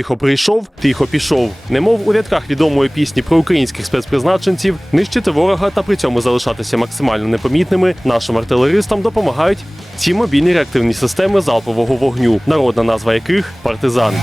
Тихо прийшов, тихо пішов. Немов у рядках відомої пісні про українських спецпризначенців, нищити ворога та при цьому залишатися максимально непомітними нашим артилеристам допомагають ці мобільні реактивні системи залпового вогню, народна назва яких партизан.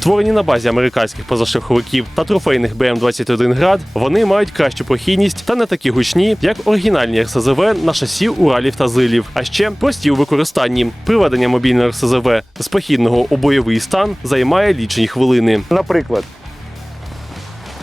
Створені на базі американських позашляховиків та трофейних БМ-21 град, вони мають кращу прохідність та не такі гучні, як оригінальні РСЗВ на шасі Уралів та Зилів. А ще прості у використанні. Приведення мобільного РСЗВ з похідного у бойовий стан займає лічені хвилини. Наприклад,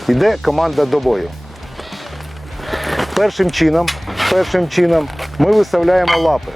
йде команда до бою. Першим чином, першим чином ми виставляємо лапи.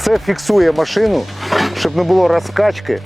Це фіксує машину, щоб не було розкачки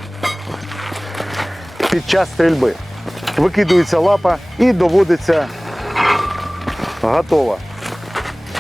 під час стрільби. Викидується лапа і доводиться готово.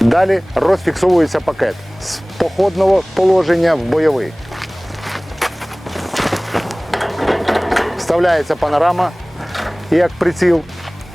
Далі розфіксовується пакет з походного положення в бойовий. Вставляється панорама як приціл,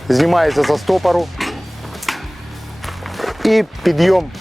знімається за стопору і підйом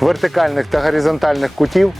вертикальних та горизонтальних кутів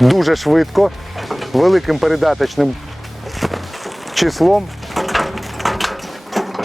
дуже швидко, великим передаточним числом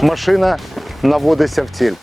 машина наводиться в ціль.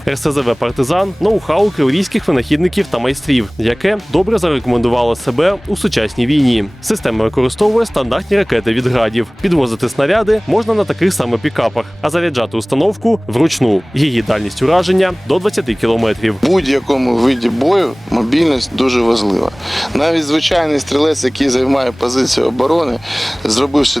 РСЗВ Партизан ноу-хау криворізьких винахідників та майстрів, яке добре зарекомендувало себе у сучасній війні. Система використовує стандартні ракети від градів. Підвозити снаряди можна на таких саме пікапах, а заряджати установку вручну. Її дальність ураження до 20 кілометрів. Будь-якому виді бою мобільність дуже важлива. Навіть звичайний стрілець, який займає позицію оборони, зробивши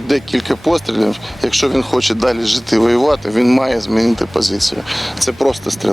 декілька пострілів, якщо він хоче далі жити воювати, він має змінити позицію. Це просто стрілець.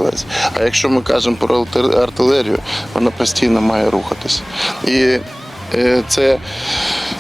А якщо ми кажемо про артилерію, вона постійно має рухатися. І е, це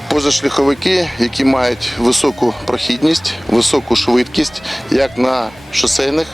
позашляховики, які мають високу прохідність, високу швидкість, як на шосейних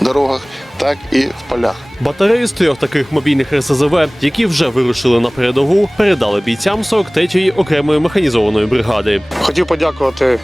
дорогах, так і в полях. Батарею з трьох таких мобільних РСЗВ, які вже вирушили на передову, передали бійцям 43-ї окремої механізованої бригади. Хотів подякувати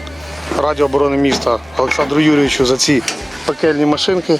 Раді оборони міста Олександру Юрійовичу за ці пекельні машинки.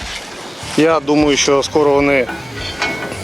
Я думаю, що скоро вони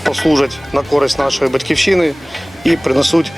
послужать на користь нашої батьківщини і принесуть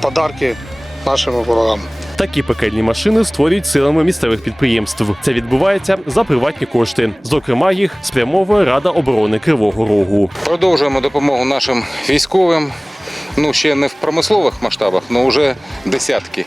подарки нашим ворогам. Такі пекельні машини створюють силами місцевих підприємств. Це відбувається за приватні кошти. Зокрема, їх спрямовує Рада оборони Кривого Рогу. Продовжуємо допомогу нашим військовим. Ну, ще не в промислових масштабах, але вже десятки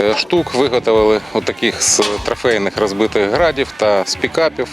е, штук виготовили от таких з трофейних розбитих градів та з пікапів.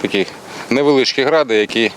Такі невеличкі гради, які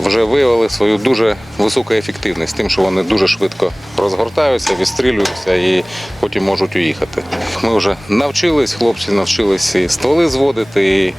вже виявили свою дуже високу ефективність, тим, що вони дуже швидко розгортаються, відстрілюються і потім можуть уїхати. Ми вже навчились, хлопці навчились і стволи зводити, і,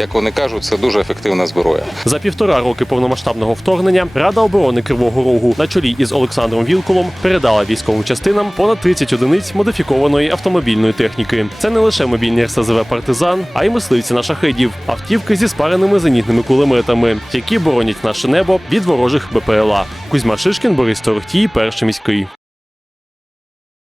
як вони кажуть, це дуже ефективна зброя. За півтора роки повномасштабного вторгнення Рада оборони Кривого Рогу на чолі із Олександром Вілкулом передала військовим частинам понад 30 одиниць модифікованої автомобільної техніки. Це не лише мобільні РСЗВ партизан, а й мисливці на шахедів, автівки зі спареними зенітними кулеметами, які боронять наше небо від ворожих БПЛА. Кузьма Шишкін, Борис Торохтій, перший міський.